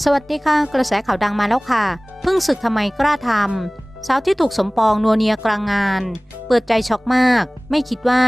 สวัสดีค่ะ กระแสข่าวดังมาแล้วค่ะ เพิ่งศึกทำไมกล้าทำสาวที่ถูกสมปองนัวเนียกลางงาน เปิดใจช็อกมาก ไม่คิดว่า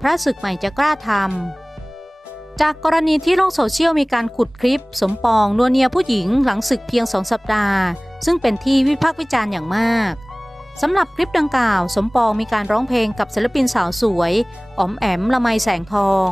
พระศึกใหม่จะกล้าทำจากกรณีที่โลกโซเชียลมีการขุดคลิป สมปองนัวเนียผู้หญิงหลังศึกเพียงสองสัปดาห์ ซึ่งเป็นที่วิพากษ์วิจารณ์อย่างมากสำหรับคลิปดังกล่าว สมปองมีการร้องเพลงกับศิลปินสาวสวยอ๋อมแอมละไมแสงทอง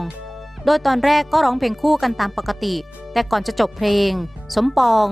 โดยตอนแรกก็ร้องเพลงคู่กันตามปกติ แต่ก่อนจะจบเพลง สมปอง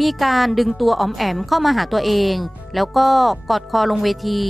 มีการดึงตัวอมแอมเข้ามาหาตัวเอง แล้วก็กอดคอลงเวที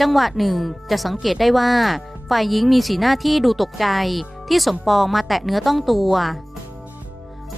จังหวะหนึ่งจะสังเกตได้ว่า ฝ่ายหญิงมีสีหน้าที่ดูตกใจ ที่สมปองมาแตะเนื้อต้องตัว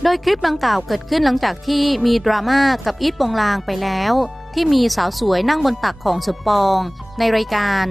โดยคลิปดังกล่าวเกิดขึ้นหลังจากที่มีดราม่ากับอีทปองลางไปแล้ว ที่มีสาวสวยนั่งบนตักของสมปอง ในรายการ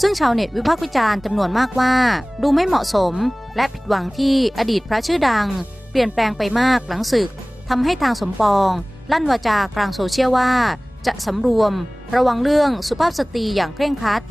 ซึ่งชาวเน็ตวิพากษ์วิจารณ์จำนวนมากว่า ดูไม่เหมาะสม และผิดหวังที่อดีตพระชื่อดัง เปลี่ยนแปลงไปมากหลังศึกทำให้ทางสมปอง ลั่นวาจากลางโซเชียลว่า จะสำรวม ระวังเรื่องสุภาพสตรีอย่างเคร่งครัด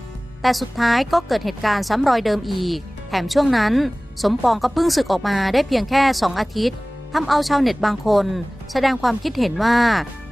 แต่สุดท้ายก็เกิดเหตุการณ์ซ้ำรอยเดิมอีก แถมช่วงนั้น สมปองก็เพิ่งศึกออกมาได้เพียงแค่ 2 อาทิตย์ทำเอาชาวเน็ตบางคน แสดงความคิดเห็นว่า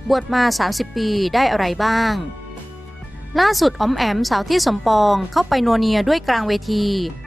บวชมา 30 ปีได้อะไรบ้าง ล่าสุดอ๋อมแอมสาวที่สมปองเข้าไปนัวเนียด้วยกลางเวที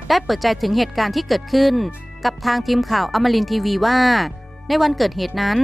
ได้เปิดใจถึงเหตุการณ์ที่เกิดขึ้น กับทางทีมข่าวอมรินทีวีว่า ในวันเกิดเหตุนั้น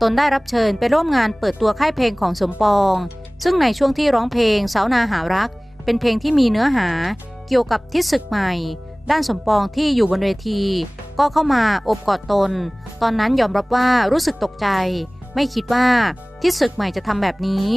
ตนได้รับเชิญไปร่วมงานเปิดตัวค่ายเพลงของสมปอง ซึ่งในช่วงที่ร้องเพลงสาวนาหารัก เป็นเพลงที่มีเนื้อหา เกี่ยวกับทิศศึกใหม่ ด้านสมปองที่อยู่บนเวที ก็เข้ามาอบกอดตน ตอนนั้นยอมรับว่ารู้สึกตกใจ ไม่คิดว่าทิศศึกใหม่จะทำแบบนี้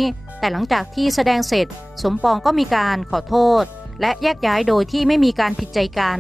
แต่หลังจากที่แสดงเสร็จ สมปองก็มีการขอโทษ และแยกย้ายโดยที่ไม่มีการผิดใจกัน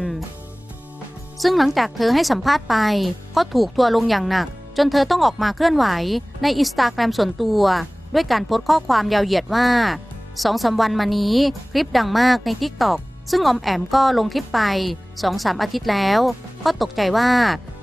ซึ่งหลังจากเธอให้สัมภาษณ์ไปก็ถูกทัวลงอย่างหนัก จนเธอต้องออกมาเคลื่อนไหวในอินสตาแกรมส่วนตัว ด้วยการโพสต์ข้อความยาวเหยียดว่าสองสาวันมานี้คลิปดังมากใน t ิ k t o k ซึ่งอมแอมก็ลงคลิปไป2-3อาทิตย์แล้ว ก็ตกใจว่า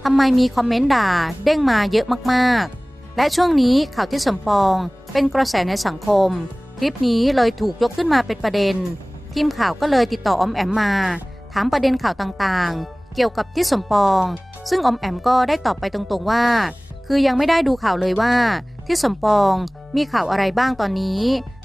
ทำไมมีคอมเมนต์ด่าเด้งมาเยอะมากๆ และช่วงนี้ข่าวที่สมปอง เป็นกระแสในสังคม คลิปนี้เลยถูกยกขึ้นมาเป็นประเด็น ทีมข่าวก็เลยติดต่ออมแอมมา ถามประเด็นข่าวต่างๆ เกี่ยวกับที่สมปอง ซึ่งออมแอมก็ได้ตอบไปตรงๆว่า คือยังไม่ได้ดูข่าวเลยว่า ที่สมปองมีข่าวอะไรบ้างตอนนี้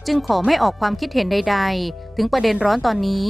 จึงขอไม่ออกความคิดเห็นใด ๆ ถึงประเด็นร้อนตอนนี้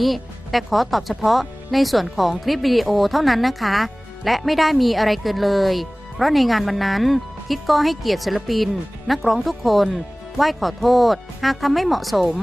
แต่ขอตอบเฉพาะในส่วนของคลิปวิดีโอเท่านั้นนะคะ และไม่ได้มีอะไรเกินเลย เพราะในงานวันนั้น ทิดก็ให้เกียรติศิลปิน นักร้องทุกคนไหว้ขอโทษ หากทำไม่เหมาะสม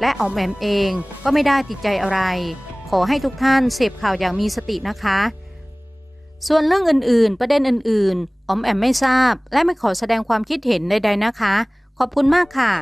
และออมแอมเองก็ไม่ได้ติดใจอะไร ขอให้ทุกท่านเสพข่าวอย่างมีสตินะคะ ส่วนเรื่องอื่นๆ ประเด็นอื่นๆออมแอมไม่ทราบ และไม่ขอแสดงความคิดเห็นใดๆนะคะ ขอบคุณมากค่ะ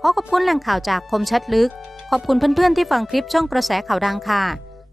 ขอขอบคุณแหล่งข่าวจากคมชัดลึก ขอบคุณเพื่อนๆที่ฟังคลิปช่องกระแสข่าวดังค่ะ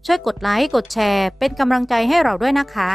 ช่วยกดไลค์กดแชร์ เป็นกำลังใจให้เราด้วยนะคะ